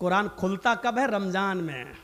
कुरान खुलता कब है? रमज़ान में।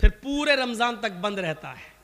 फिर पूरे रमज़ान तक बंद रहता है।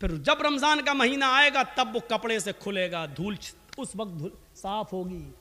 फिर जब रमज़ान का महीना आएगा, तब वो कपड़े से खुलेगा। धूल उस वक्त धूल साफ़ होगी।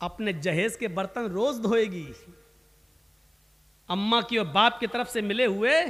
अपने जहेज के बर्तन रोज धोएगी। अम्मा की और बाप की तरफ़ से मिले हुए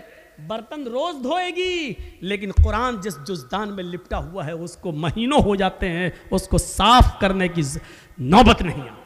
बर्तन रोज धोएगी। लेकिन कुरान जिस जुजदान में लिपटा हुआ है, उसको महीनों हो जाते हैं। उसको साफ़ करने की नौबत नहीं आती।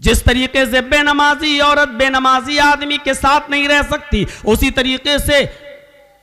जिस तरीके से बेनमाजी औरत बेनमाजी आदमी के साथ नहीं रह सकती, उसी तरीके से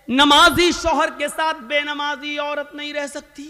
नमाजी शोहर के साथ बेनमाजी औरत नहीं रह सकती।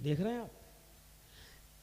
देख रहे हैं आप?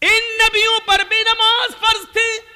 इन नबियों पर भी नमाज़ फ़र्ज़ थी।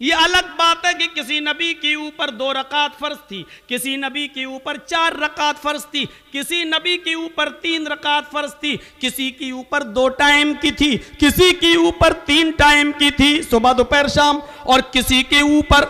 ये अलग बात है कि किसी नबी के ऊपर दो रकात फ़र्ज़ थी, किसी नबी के ऊपर चार रकात फ़र्ज़ थी, किसी नबी के ऊपर तीन रकात फ़र्ज़ थी, किसी के ऊपर दो टाइम की थी, किसी के ऊपर तीन टाइम की थी सुबह, दोपहर, शाम, और किसी के ऊपर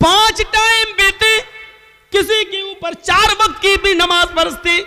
पाँच टाइम भी थी, किसी के ऊपर चार वक्त की भी नमाज़ फ़र्ज़ थी।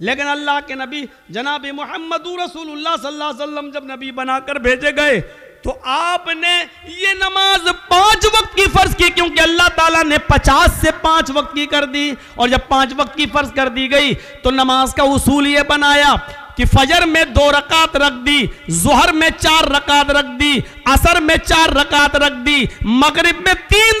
लेकिन अल्लाह के नबी जनाब मोहम्मद रसूलुल्लाह सल्लल्लाहु अलैहि वसल्लम जब नबी बनाकर भेजे गए तो आपने ये नमाज़ पाँच वक्त की फ़र्ज़ की, क्योंकि अल्लाह ताला ने पचास से पाँच वक्त की कर दी, और जब पाँच वक्त की फ़र्ज़ कर दी गई तो नमाज़ का उसूल ये बनाया कि फजर में दो रकात रख दी, जोहर में चार रकात रख दी, असर में चार रकात रख दी, मगरिब में तीन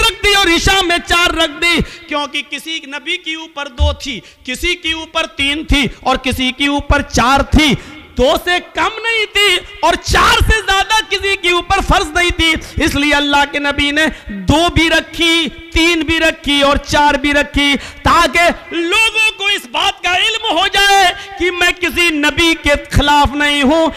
रख दी, और ईशा में चार रख दी, क्योंकि किसी नबी के ऊपर दो थी, किसी के ऊपर तीन थी, और किसी के ऊपर चार थी। दो से कम नहीं थी और चार से ज़्यादा किसी के ऊपर फ़र्ज़ नहीं थी। इसलिए अल्लाह के नबी ने दो भी रखी, तीन भी रखी और चार भी रखी ताकि लोगों को इस बात का इल्म हो जाए कि मैं किसी नबी के खिलाफ नहीं हूँ।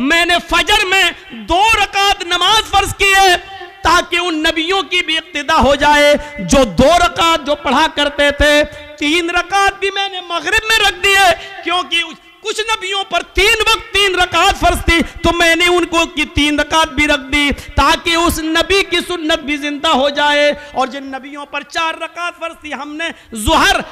मैंने फजर में दो रकात नमाज़ फ़र्ज़ की है ताकि उन नबियों की भी इब्तदा हो जाए। जो दो रकात जो पढ़ा करते थे, तीन रकात भी मैंने मगरिब में रख दिए, क्योंकि कुछ नबियों पर तीन वक्त, तीन रकात फ़र्ज़ थी तो मैंने उनको की तीन रकात भी रख दी, ताकि उस नबी की सुन्नत भी ज़िंदा हो जाए। और जिन नबियों पर चार रकात फ़र्ज़ थी, हमने जुहर,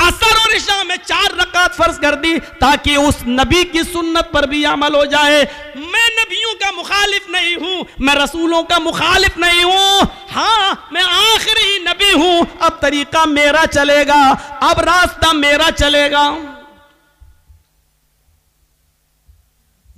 असर और ईशा में चार रकात फ़र्ज़ कर दी, ताकि उस नबी की सुन्नत पर भी अमल हो जाए। मैं नबियों का मुखालिफ नहीं हूँ, मैं रसूलों का मुखालिफ नहीं हूँ। हाँ मैं आखिरी नबी हूँ, अब तरीका मेरा चलेगा, अब रास्ता मेरा चलेगा।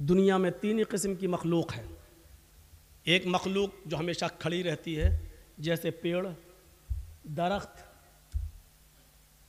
दुनिया में तीन ही किस्म की मखलूक है। एक मखलूक जो हमेशा खड़ी रहती है, जैसे पेड़, दरख्त,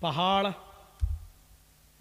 पहाड़,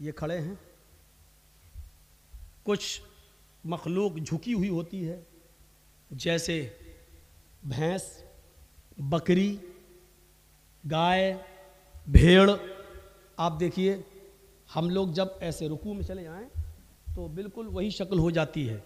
ये खड़े हैं। कुछ मखलूक झुकी हुई होती है, जैसे भैंस, बकरी, गाय, भेड़। आप देखिए, हम लोग जब ऐसे रुकू में चले जाएँ तो बिल्कुल वही शक्ल हो जाती है।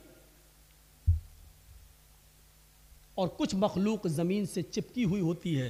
और कुछ मखलूक ज़मीन से चिपकी हुई होती है,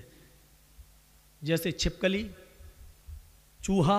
जैसे छिपकली, चूहा,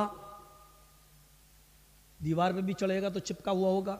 दीवार पे भी चढ़ेगा तो चिपका हुआ होगा,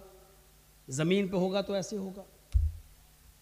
ज़मीन पे होगा तो ऐसे होगा।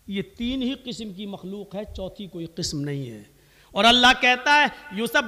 ये तीन ही किस्म की मखलूक है, चौथी कोई किस्म नहीं है। और अल्लाह कहता है यूसफ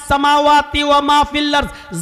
समावाती व माफिल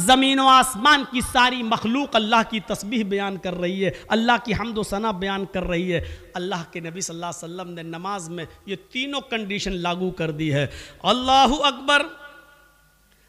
ज़मीन व आसमान की सारी मखलूक अल्लाह की तस्बीह बयान कर रही है, अल्लाह की हमदो सना बयान कर रही है। अल्लाह के नबी सल्लल्लाहु अलैहि वसल्लम ने नमाज़ में ये तीनों कंडीशन लागू कर दी है। अल्लाह अकबर,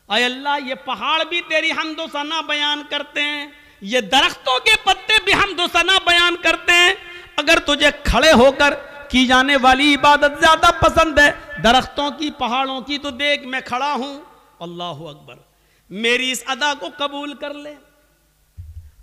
अय अल्लाह, ये पहाड़ भी तेरी हमदो सना बयान करते हैं, ये दरख्तों के पत्ते भी हमदो सना बयान करते हैं। अगर तुझे खड़े होकर की जाने वाली इबादत ज़्यादा पसंद है। दरख्तों की, पहाड़ों की तो देख मैं खड़ा हूँ। अल्लाह अकबर। मेरी इस अदा को कबूल कर ले।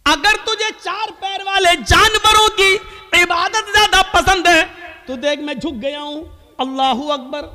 अगर तुझे चार पैर वाले जानवरों की इबादत ज़्यादा पसंद है तो देख मैं झुक गया हूँ। अल्लाह अकबर।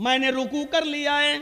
मैंने रुकू कर लिया है।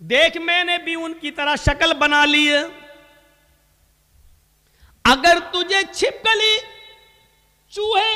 देख मैंने भी उनकी तरह शक्ल बना ली है। अगर तुझे छिपकली चूहे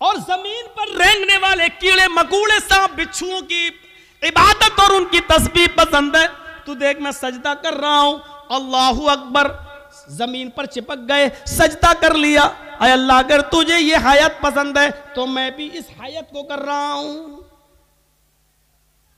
और ज़मीन पर रेंगने वाले कीड़े मकूड़े सांप बिच्छुओं की इबादत और उनकी तस्वीर पसंद है। तू देख, मैं सजदा कर रहा हूँ। अल्लाह अकबर। ज़मीन पर चिपक गए, सजदा कर लिया। अल्लाह, अगर तुझे ये हयात पसंद है तो मैं भी इस हयात को कर रहा हूँ।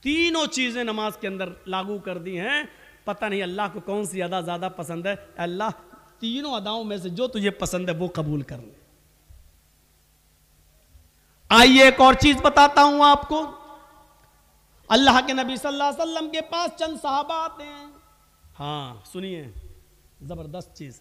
तीनों चीज़ें नमाज़ के अंदर लागू कर दी हैं। पता नहीं अल्लाह को कौन सी अदा ज़्यादा पसंद है। अल्लाह, तीनों अदाओं में से जो तुझे पसंद है, वो कबूल कर ले। आइए एक और चीज़ बताता हूँ आपको। अल्लाह के नबी सल्लल्लाहु अलैहि वसल्लम के पास चंद साहबा आते हैं। हाँ सुनिए, ज़बरदस्त चीज़।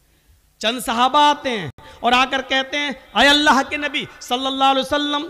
चंद साहबा आते हैं और आकर कहते हैं, अय अल्लाह के नबी सल्लल्लाहु अलैहि वसल्लम,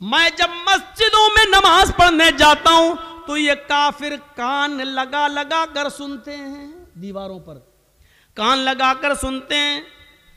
मैं जब मस्जिदों में नमाज़ पढ़ने जाता हूँ तो ये काफिर कान लगा लगा कर सुनते हैं दीवारों पर। कान लगा कर सुनते हैं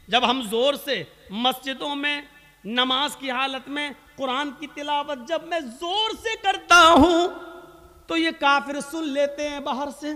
जब हम ज़ोर से मस्जिदों में नमाज़ की हालत में कुरान की तिलावत जब मैं ज़ोर से करता हूँ तो ये काफिर सुन लेते हैं बाहर से।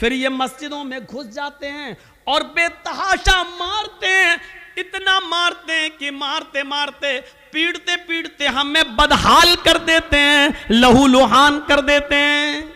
फिर ये मस्जिदों में घुस जाते हैं और बेतहाशा मारते हैं। इतना मारते हैं कि मारते मारते पीड़ते पीड़ते हमें बदहाल कर देते हैं, लहू लुहान कर देते हैं।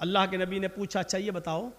अल्लाह के नबी ने पूछा अच्छा ये बताओ,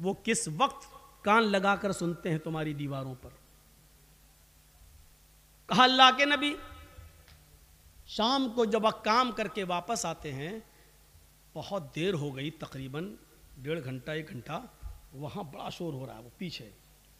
वो किस वक्त कान लगाकर सुनते हैं तुम्हारी दीवारों पर? कहा अल्लाह के नबी। शाम को जब काम करके वापस आते हैं, बहुत देर हो गई, तकरीबन डेढ़ घंटा, एक घंटा, वहाँ बड़ा शोर हो रहा है, वो पीछे।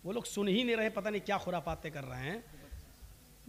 वो लोग सुन ही नहीं रहे, पता नहीं क्या खुरापाते कर रहे हैं।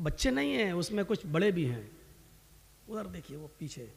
बच्चे नहीं हैं, उसमें कुछ बड़े भी हैं। उधर देखिए, वो पीछे।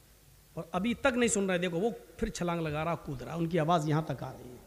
और अभी तक नहीं सुन रहे, देखो, वो फिर छलांग लगा रहा, कूद रहा, उनकी आवाज़ यहाँ तक आ रही है।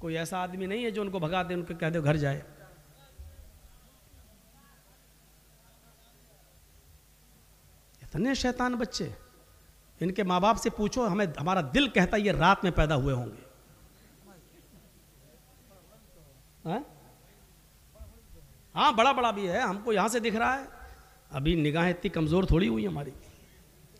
कोई ऐसा आदमी नहीं है जो उनको भगा दे, उनको कह दे, घर जाए। इतने शैतान बच्चे। इनके माँ बाप से पूछो, हमें, हमारा दिल कहता ये रात में पैदा हुए होंगे। हाँ? हाँ बड़ा बड़ा भी है, हमको यहाँ से दिख रहा है। अभी निगाह इतनी कमज़ोर थोड़ी हुई हमारी।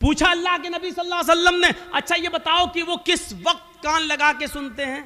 पूछा अल्लाह के नबी सल्लल्लाहु अलैहि वसल्लम ने अच्छा ये बताओ कि वो किस वक्त कान लगा के सुनते हैं?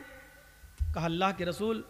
कहा, अल्लाह के रसूल,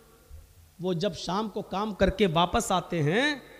वो जब शाम को काम करके वापस आते हैं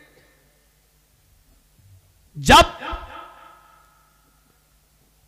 जब।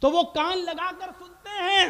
तो वो कान लगाकर सुनते हैं।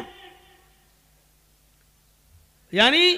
यानी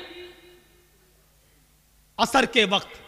असर के वक्त।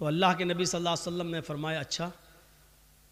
तो अल्लाह के नबी सल्लल्लाहु अलैहि वसल्लम ने फरमाया अच्छा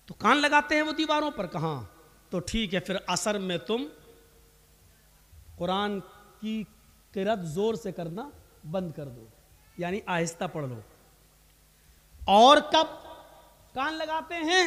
तो कान लगाते हैं वो दीवारों पर? कहा तो ठीक है, फिर असर में तुम कुरान की किरत ज़ोर से करना बंद कर दो, यानी आहिस्ता पढ़ लो। और कब? कान लगाते हैं,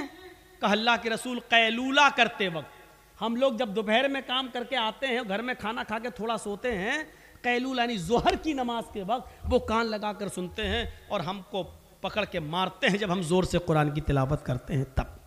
कहा अल्लाह के रसूल कैलूला करते वक्त। हम लोग जब दोपहर में काम करके आते हैं, घर में खाना खा के थोड़ा सोते हैं, कैलूल यानी जोहर की नमाज़ के वक्त वो कान लगा कर सुनते हैं और हमको पकड़ के मारते हैं जब हम ज़ोर से कुरान की तिलावत करते हैं तब।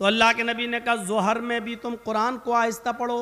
तो अल्लाह के नबी ने कहा, जोहर में भी तुम कुरान को आहिस्ता पढ़ो।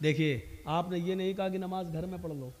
देखिए, आपने ये नहीं कहा कि नमाज़ घर में पढ़ लो।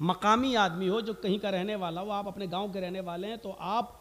मकामी आदमी हो जो कहीं का रहने वाला हो, आप अपने गाँव के रहने वाले हैं तो आप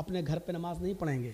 अपने घर पे नमाज़ नहीं पढ़ेंगे।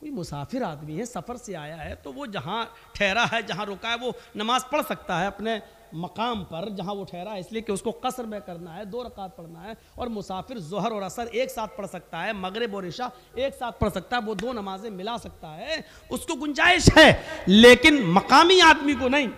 कोई मुसाफिर आदमी है, सफ़र से आया है तो वो जहाँ ठहरा है, जहाँ रुका है, वो नमाज़ पढ़ सकता है अपने मकाम पर, जहाँ वो ठहरा है, इसलिए कि उसको कसर में करना है, दो रकात पढ़ना है, और मुसाफिर जहर और असर एक साथ पढ़ सकता है, मगरब और ईशा एक साथ पढ़ सकता है, वो दो नमाजें मिला सकता है, उसको गुंजाइश है, लेकिन मकामी आदमी को नहीं।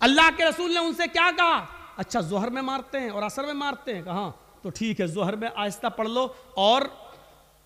अल्लाह के रसूल ने उनसे क्या कहा? अच्छा जहर में मारते हैं और असर में मारते हैं, कहा तो ठीक है, जोहर में आहिस्ता पढ़ लो और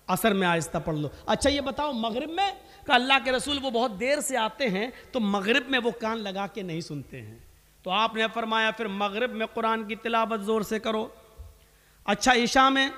असर में आहिस्ता पढ़ लो। अच्छा ये बताओ, मगरिब में, का अल्लाह के रसूल वो बहुत देर से आते हैं तो मगरिब में वो कान लगा के नहीं सुनते हैं। तो आपने फरमाया, फिर मगरिब में कुरान की तिलावत ज़ोर से करो। अच्छा ईशा में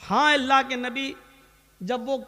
हाँ अल्लाह के नबी, जब वो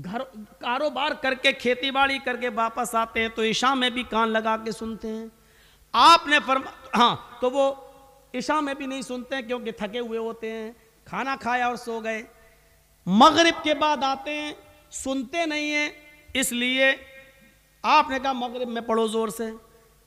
घर, कारोबार करके खेती बाड़ी करके वापस आते हैं तो ईशा में भी कान लगा के सुनते हैं। आपने फरमा हाँ तो वो ईशा में भी नहीं सुनते क्योंकि थके हुए होते हैं। खाना खाया और सो गए। मगरिब के बाद आते हैं, सुनते नहीं हैं, इसलिए आपने कहा मगरिब में पढ़ो ज़ोर से।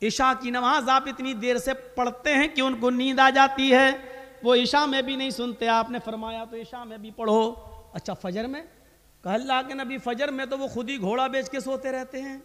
ईशा की नमाज़ आप इतनी देर से पढ़ते हैं कि उनको नींद आ जाती है। वो ईशा में भी नहीं सुनते, आपने फरमाया तो ईशा में भी पढ़ो। अच्छा फजर में? कह अल्लाह के नबी, फजर में तो वो खुद ही घोड़ा बेच के सोते रहते हैं।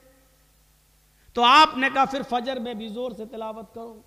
तो आपने कहा फिर फजर में भी ज़ोर से तिलावत करो।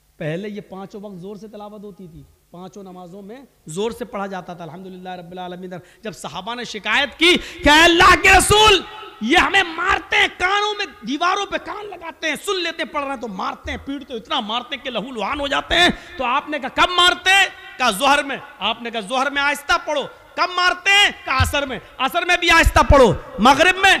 पहले ये पाँचों वक्त ज़ोर से तिलावत होती थी, पाँचों नमाजों में ज़ोर से पढ़ा जाता था, अल्हम्दुलिल्लाह रब्बिल आलमीन। जब सहाबा ने शिकायत की कि अल्लाह के रसूल, ये हमें मारते हैं, कानों में, दीवारों पे कान लगाते हैं, सुन लेते पढ़ रहे हैं तो मारते हैं पीड़ते इतना मारते हैं कि लहू लुहान हो जाते हैं। तो आपने कहा, कब मारते हैं? कहा, जोहर में। आपने कहा, जोहर में आहिस्ता पढ़ो। कब मारते हैं? कहा, असर में। असर में भी आहिस्ता पढ़ो। मगरिब में?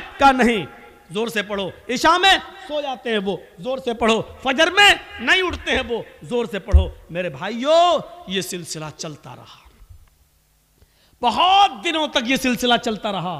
कहा, नहीं। ज़ोर से पढ़ो। ईशा में सो जाते हैं वो। ज़ोर से पढ़ो। फजर में नहीं उठते हैं वो। ज़ोर से पढ़ो। मेरे भाइयों, ये सिलसिला चलता रहा। बहुत दिनों तक ये सिलसिला चलता रहा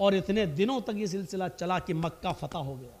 और इतने दिनों तक ये सिलसिला चला कि मक्का फतह हो गया।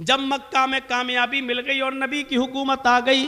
जब मक्का में कामयाबी मिल गई और नबी की हुकूमत आ गई,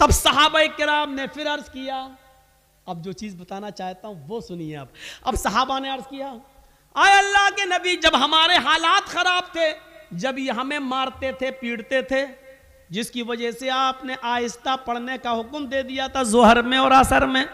तब साहब कराम ने फिर अर्ज़ किया। अब जो चीज़ बताना चाहता हूँ, वो सुनिए अब अब साहबा ने अर्ज़ किया आए अल्लाह के नबी, जब हमारे हालात खराब थे, जब ये हमें मारते थे, पीटते थे, जिसकी वजह से आपने आहिस्ता पढ़ने का हुक्म दे दिया था जोहर में और असर में,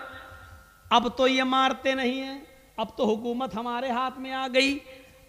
अब तो ये मारते नहीं है। अब तो हुकूमत हमारे हाथ में आ गई।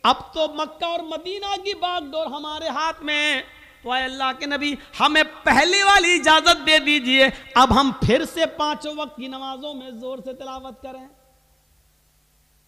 अब तो मक्का और मदीना की बागडोर हमारे हाथ में है। तो आए अल्लाह के नबी, हमें पहले वाली इजाज़त दे दीजिए, अब हम फिर से पाँचों वक्त की नमाजों में ज़ोर से तिलावत करें।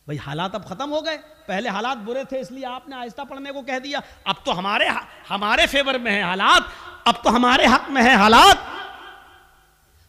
भाई हालात अब खत्म हो गए। पहले हालात बुरे थे, इसलिए आपने आहिस्ता पढ़ने को कह दिया। अब तो हमारे हमारे फेवर में है हालात। अब तो हमारे हक में है हालात।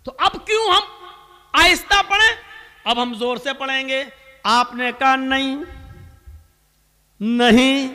तो अब क्यों हम आहिस्ता पढ़ें? अब हम ज़ोर से पढ़ेंगे। आपने कहा, नहीं। नहीं।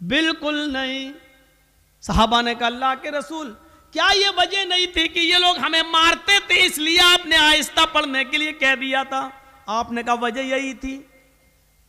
बिल्कुल नहीं। साहबा ने कहा, अल्लाह के रसूल, क्या ये वजह नहीं थी कि ये लोग हमें मारते थे, इसलिए आपने आहिस्ता पढ़ने के लिए कह दिया था? आपने कहा वजह यही थी।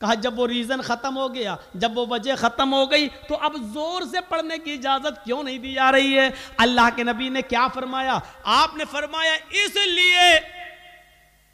कहा जब वो रीजन खत्म हो गया, जब वो वजह खत्म हो गई तो अब ज़ोर से पढ़ने की इजाज़त क्यों नहीं दी जा रही है? अल्लाह के नबी ने क्या फरमाया? आपने फरमाया, इसलिए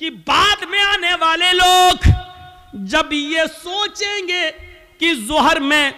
कि बाद में आने वाले लोग जब ये सोचेंगे कि जोहर में,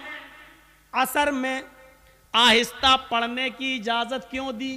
असर में आहिस्ता पढ़ने की इजाज़त क्यों दी?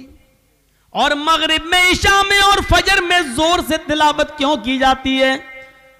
और मगरिब में ईशा में और फजर में ज़ोर से तिलावत क्यों की जाती है?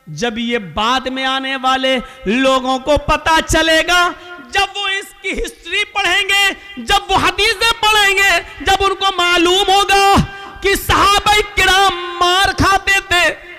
जब ये बाद में आने वाले लोगों को पता चलेगा, जब वो इसकी हिस्ट्री पढ़ेंगे, जब वो हदीसें पढ़ेंगे, जब उनको मालूम होगा कि साहब किराम मार खाते थे।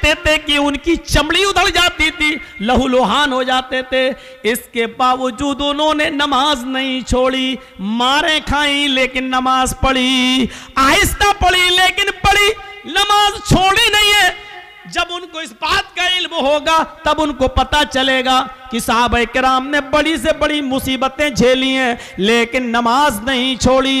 थे कि उनकी चमड़ी उधड़ जाती थी, लहू लहूलुहान हो जाते थे। इसके बावजूद उन्होंने नमाज़ नहीं छोड़ी, मारे खाई, लेकिन नमाज़ पढ़ी। आहिस्ता पढ़ी, लेकिन पढ़ी। नमाज़ छोड़ी नहीं है। जब उनको इस बात का इल्म होगा, तब उनको पता चलेगा कि साहब कराम ने बड़ी से बड़ी मुसीबतें झेली हैं, लेकिन नमाज़ नहीं छोड़ी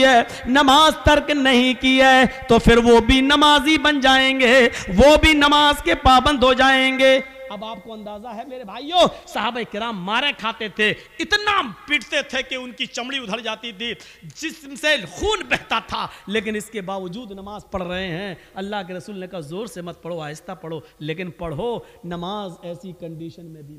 है, नमाज़ तर्क नहीं की है तो फिर वो भी नमाजी बन जाएँगे, वो भी नमाज़ के पाबंद हो जाएँगे। अब आपको अंदाज़ा है, मेरे भाइयों साहब किराम मारे खाते थे, इतना पीटते थे कि उनकी चमड़ी उधर जाती थी, जिससे खून बहता था। लेकिन इसके बावजूद नमाज़ पढ़ रहे हैं। अल्लाह के रसूल ने कहा, ज़ोर से मत पढ़ो, आहिस्ता पढ़ो, लेकिन पढ़ो, नमाज़ ऐसी कंडीशन में भी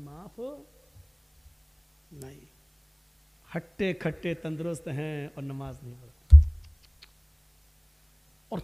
माफ़ नहीं। हट्टे खट्टे तंदुरुस्त हैं और नमाज़ नहीं पढ़ते। और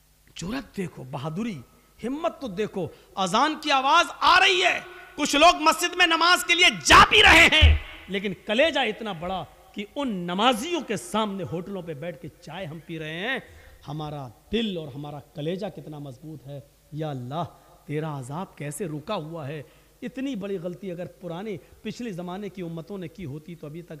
ज़रूरत देखो, बहादुरी। हिम्मत तो देखो, अजान की आवाज़ आ रही है। कुछ लोग मस्जिद में नमाज़ के लिए जा भी रहे हैं। लेकिन कलेजा इतना बड़ा कि उन नमाजियों के सामने होटलों पे बैठ के चाय हम पी रहे हैं। हमारा दिल और हमारा कलेजा कितना मज़बूत है। या अल्लाह, तेरा अजाब कैसे रुका हुआ है? इतनी बड़ी गलती अगर पुराने, पिछले ज़माने की उम्मतों ने की होती तो अभी तक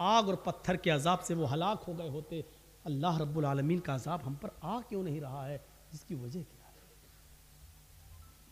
आग और पत्थर के अजाब से वो हलाक हो गए होते। अल्लाह रब्बुल आलमीन का अजाब हम पर आ क्यों नहीं रहा है? जिसकी वजह क्या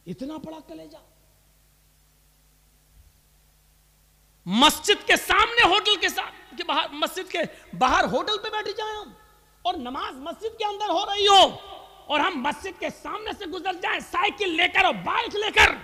इतना बड़ा कलेजा। मस्जिद के सामने होटल के साथ के बाहर, मस्जिद के बाहर होटल पे बैठ जाए हम, और नमाज़ मस्जिद के अंदर हो रही हो, और हम मस्जिद के सामने से गुजर जाए, साइकिल लेकर और बाइक लेकर।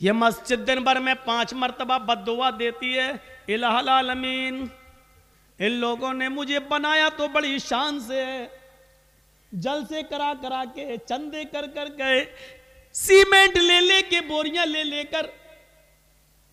यह मस्जिद दिन भर में पाँच मरतबा बदुआ देती है इलामीन इन लोगों ने मुझे बनाया तो बड़ी शान से। जल से करा करा के, चंदे कर कर गए। सीमेंट ले ले के बोरियाँ ले लेकर,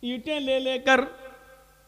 ईटें ले लेकर।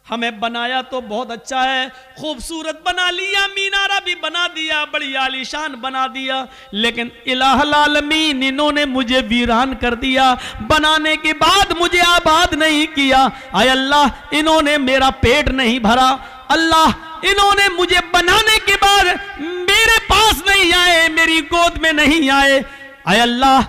हमें बनाया तो बहुत अच्छा है। खूबसूरत बना लिया, मीनारा भी बना दिया, बड़ी आलीशान बना दिया। लेकिन इलामीन इन्होंने मुझे वीरान कर दिया। बनाने के बाद मुझे आबाद नहीं किया। आय अल्लाह, इन्होंने मेरा पेट नहीं भरा। अल्लाह, इन्होंने मुझे बनाने के बाद मेरे पास नहीं आए, मेरी गोद में नहीं आए। अय अल्लाह,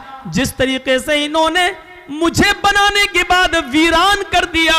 जिस तरीके से इन्होंने मुझे बनाने के बाद वीरान कर दिया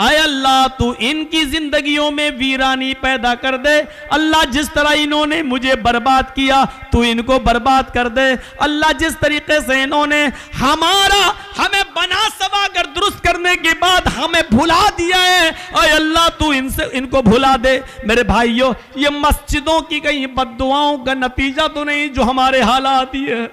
आय अल्लाह, तू इनकी जिंदगियों में वीरानी पैदा कर दे। अल्लाह, जिस तरह इन्होंने मुझे बर्बाद किया, तू इनको बर्बाद कर दे। अल्लाह, जिस तरीके से इन्होंने हमारा, हमें बना सवा कर दुरुस्त करने के बाद हमें भुला दिया है आय अल्लाह, तू इनसे, इनको भुला दे। मेरे भाइयों, ये मस्जिदों की कहीं बदुआओं का नतीजा तो नहीं जो हमारे हालात ही है।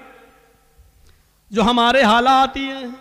जो हमारे हालात ही है।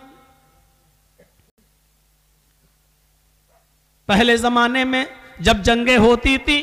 पहले जमाने में जब जंगे होती थी,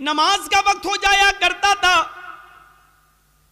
नमाज़ का वक्त हो जाया करता था।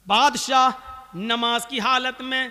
बादशाह नमाज़ की हालत में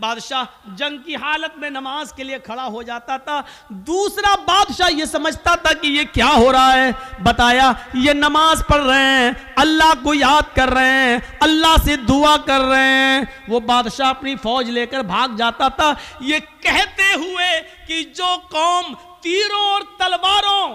बादशाह जंग की हालत में नमाज़ के लिए खड़ा हो जाता था। दूसरा बादशाह ये समझता था कि ये क्या हो रहा है? बताया, ये नमाज़ पढ़ रहे हैं, अल्लाह को याद कर रहे हैं, अल्लाह से दुआ कर रहे हैं। वो बादशाह अपनी फौज लेकर भाग जाता था। ये कहते हुए कि जो कौम तीरों और तलवारों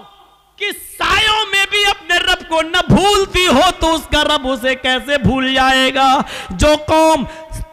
कि सायों में भी अपने रब को न भूलती हो तो उसका रब उसे कैसे भूल जाएगा? जो कौम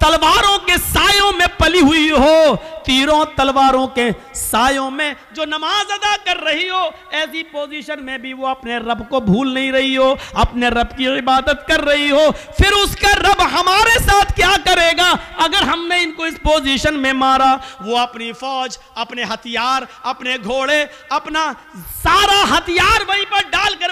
तलवारों के सायों में पली हुई हो तीरों तलवारों के सायों में जो नमाज़ अदा कर रही हो, ऐसी पोजीशन में भी वो अपने रब को भूल नहीं रही हो, अपने रब की इबादत कर रही हो, फिर उसका रब हमारे साथ क्या करेगा? अगर हमने इनको इस पोजीशन में मारा, वो अपनी फौज, अपने हथियार, अपने घोड़े, अपना सारा हथियार वहीं पर डालकर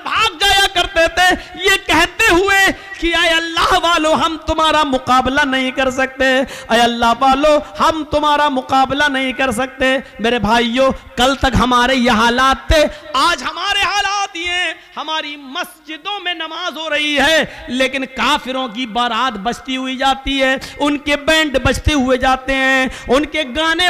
भाग जाया करते थे। ये कहते हुए कि आए अल्लाह वालों, हम तुम्हारा मुकाबला नहीं कर सकते। अय अल्लाह वालो, हम तुम्हारा मुकाबला नहीं कर सकते। मेरे भाइयों, कल तक हमारे ये हालात थे। आज हमारे हालात ये हमारी मस्जिदों में नमाज़ हो रही है, लेकिन काफिरों की बारात बजती हुई जाती है। उनके बैंड बजते हुए जाते हैं, उनके गाने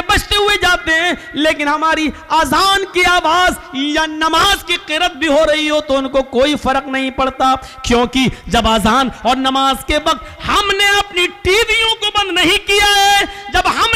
बजते हुए जाते हैं, लेकिन हमारी अजान की आवाज़ या नमाज़ की किरत भी हो रही हो तो उनको कोई फ़र्क नहीं पड़ता, क्योंकि जब आजान और नमाज़ के वक्त हमने अपनी टीवियों को बंद नहीं किया है, जब हमने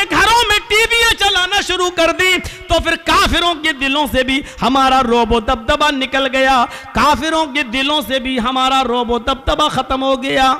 अपने घरों में टीवियाँ चलाना शुरू कर दी तो फिर काफिरों के दिलों से भी हमारा रोबो दबदबा निकल गया। काफिरों के दिलों से भी हमारा रोबो दबदबा खत्म हो गया।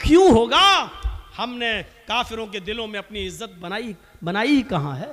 क्यों होगा? हमने काफिरों के दिलों में अपनी इज़्ज़त बनाई बनाई कहाँ है?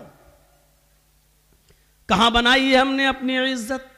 कहाँ बनाई है हमने अपनी इज़्ज़त?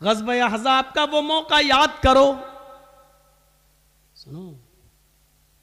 गजब हजाब का वो मौका याद करो। सुनो,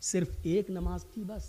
सिर्फ़ एक नमाज़ थी बस,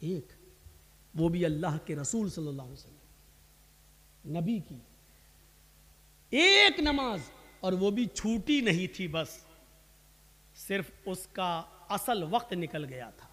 एक। वो भी अल्लाह के रसूल सल्लल्लाहु अलैहि वसल्लम नबी की। एक नमाज़, और वो भी छूटी नहीं थी बस, सिर्फ़ उसका असल वक्त निकल गया था।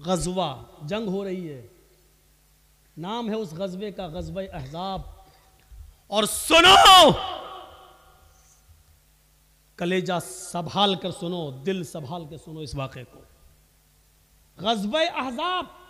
गजवा, जंग हो रही है। नाम है उस गजबे का गजब अहजाब। और सुनो! कलेजा संभाल कर सुनो, दिल संभाल कर सुनो इस वाक़े को। गजब अहजाब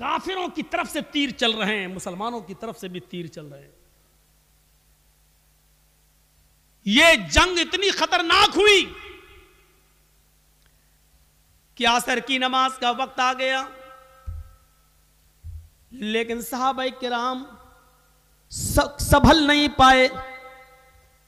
काफिरों की तरफ़ से तीर चल रहे हैं, मुसलमानों की तरफ़ से भी तीर चल रहे हैं। ये जंग इतनी खतरनाक हुई कि आसर की नमाज़ का वक्त आ गया, लेकिन साहब किराम संभल नहीं पाए।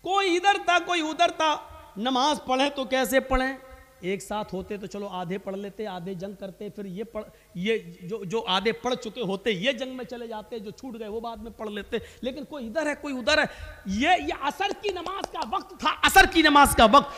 कोई इधर था, कोई उधर था, नमाज़ पढ़े तो कैसे पढ़ें? एक साथ होते तो चलो आधे पढ़ लेते, आधे जंग करते, फिर ये पढ़, ये जो जो आधे पढ़ चुके होते, ये जंग में चले जाते, जो छूट गए वो बाद में पढ़ लेते। लेकिन कोई इधर है, कोई उधर है। ये ये असर की नमाज़ का वक्त था, असर की नमाज़ का वक्त।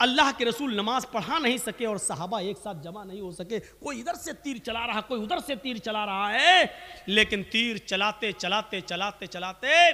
अल्लाह के रसूल नमाज़ पढ़ा नहीं सके और साहबा एक साथ जमा नहीं हो सके। कोई इधर से तीर चला रहा, कोई उधर से तीर चला रहा है। लेकिन तीर चलाते चलाते चलाते चलाते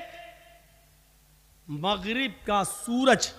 मगरिब का सूरज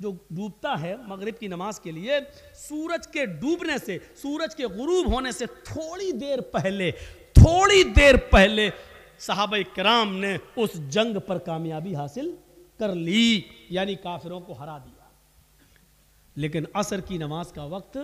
जो डूबता है मगरिब की नमाज़ के लिए, सूरज के डूबने से, सूरज के गुरूब होने से थोड़ी देर पहले, थोड़ी देर पहले साहब कराम ने उस जंग पर कामयाबी हासिल कर ली, यानी काफिरों को हरा दिया। लेकिन असर की नमाज़ का वक्त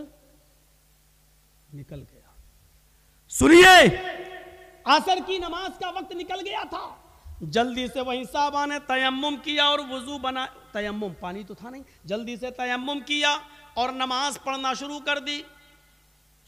निकल गया। सुनिए, असर की नमाज़ का वक्त निकल गया था। जल्दी से वही साहबा ने तयम किया और वज़ू बना तयम्मुम, पानी तो था नहीं। जल्दी से तयम्मुम किया और नमाज़ पढ़ना शुरू कर दी।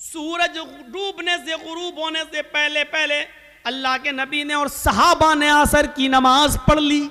सूरज डूबने से, गुरूब होने से पहले पहले अल्लाह के नबी ने और सहाबा ने असर की नमाज़ पढ़ ली।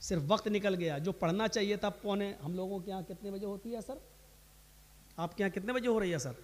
सिर्फ़ वक्त निकल गया, जो पढ़ना चाहिए था पौने। हम लोगों के यहाँ कितने बजे होती है सर आपके यहाँ कितने बजे हो रही है सर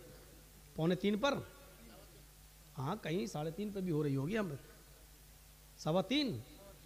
पौने तीन पर? हाँ कहीं साढ़े तीन पर भी हो रही होगी, हम सवा तीन।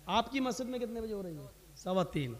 आपकी मस्जिद में कितने बजे हो रही है? सवा तीन।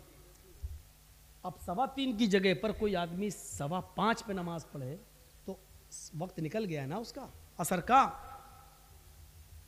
अब सवा तीन की जगह पर कोई आदमी सवा पाँच पे नमाज़ पढ़े तो वक्त निकल गया है ना उसका। असर का?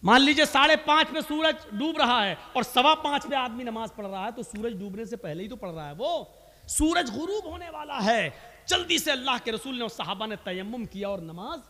मान लीजिए साढ़े पाँच में सूरज डूब रहा है और सवा पाँच में आदमी नमाज़ पढ़ रहा है तो सूरज डूबने से पहले ही तो पढ़ रहा है वो। सूरज गुरूब होने वाला है। जल्दी से अल्लाह के रसूल ने और साहबा ने तयम किया और नमाज़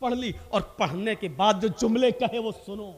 पढ़ ली और पढ़ने के बाद जो जुमले कहे वो सुनो।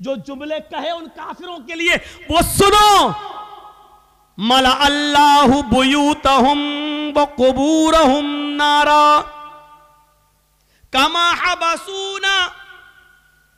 जो जुमले कहे उन काफिरों के लिए, वो सुनो। मल अल्लाह बुयूतहुम व कुबूरहुम नारा। कमा हबसूना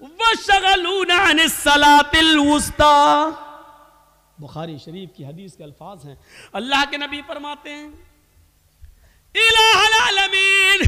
व शगलूना सलातिल बुखारी शरीफ की हदीस के अल्फाज हैं। अल्लाह के नबी फरमाते हैं इलामीन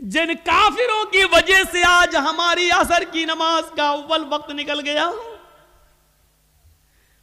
जिन काफिरों की वजह से आज हमारी असर की नमाज़ का अव्वल वक्त निकल गया।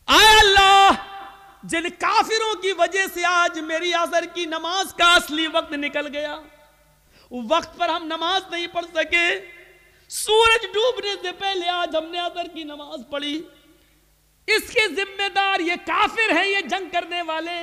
आय अल्लाह, जिन काफिरों की वजह से आज मेरी असर की नमाज़ का असली वक्त निकल गया। वक्त पर हम नमाज़ नहीं पढ़ सके। सूरज डूबने से पहले आज हमने असर की नमाज़ पढ़ी। इसके जिम्मेदार ये काफिर हैं, ये जंग करने वाले।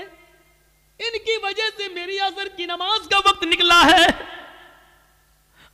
इनकी वजह से मेरी असर की नमाज़ का वक्त निकला है।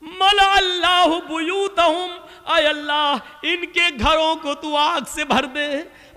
मला अल्लाह बुयूतहुम। आय अल्लाह, इनके घरों को तू आग से भर दे।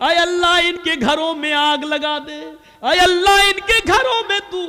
आय अल्लाह, इनके घरों में आग लगा दे। आय अल्लाह, इनके घरों में तू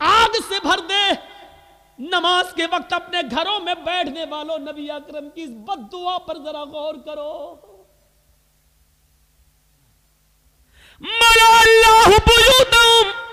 आग से भर दे। नमाज़ के वक्त अपने घरों में बैठने वालों, नबी अकरम की इस बदुआ पर जरा गौर करो। मला अल्लाह बुयूतहुम।